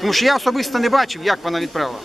Тому що я особисто не бачив, як вона відправила.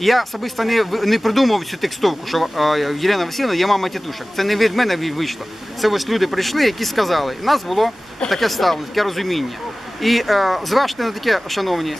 Я особисто не, не придумав цю текстовку, що е, Єлена Васильівна є мама тітушок. Це не від мене вийшло. Це ось люди прийшли, які сказали. В нас було таке ставлення, таке розуміння. І е, зважте на таке, шановні,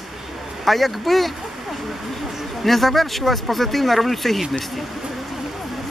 а якби не завершилась позитивна революція гідності,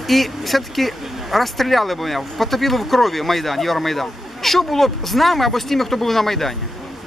і все-таки розстріляли б мене, потопили в крові Майдан, Євромайдан. Що було б з нами або з тими, хто були на Майдані?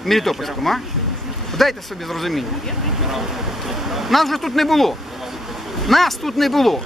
Мелітопольському, а? Дайте собі зрозуміння. Нас вже тут не було. Нас тут не було.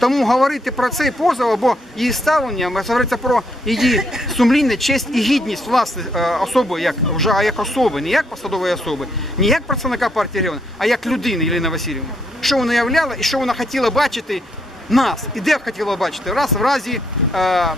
Тому говорити про цей позов або її ставлення, говориться про її сумління, честь і гідність власне е, особи, як вже а як особи, не як посадової особи, не як представника партії регіону, а як людини Єліна Васильівна. Що вона являла і що вона хотіла бачити нас, і де хотіла бачити раз в разі е, е,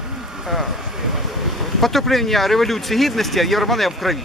потоплення революції гідності Євроманія в крові.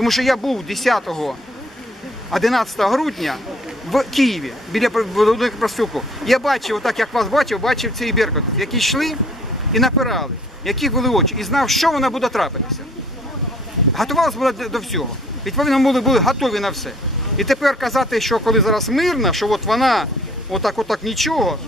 Тому що я був 10 11 грудня в Києві біля проспілку. Я бачив, отак як вас бачив, бачив цей Беркут, які йшли і напирали, які були очі, і знав, що вона буде трапитися. Готувалися була до всього. Відповідно, були, були готові на все. І тепер казати, що коли зараз мирно, що от вона отак, отак нічого.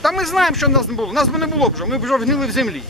Та ми знаємо, що нас не було. Нас би не було б ми б вже вгнили в землі.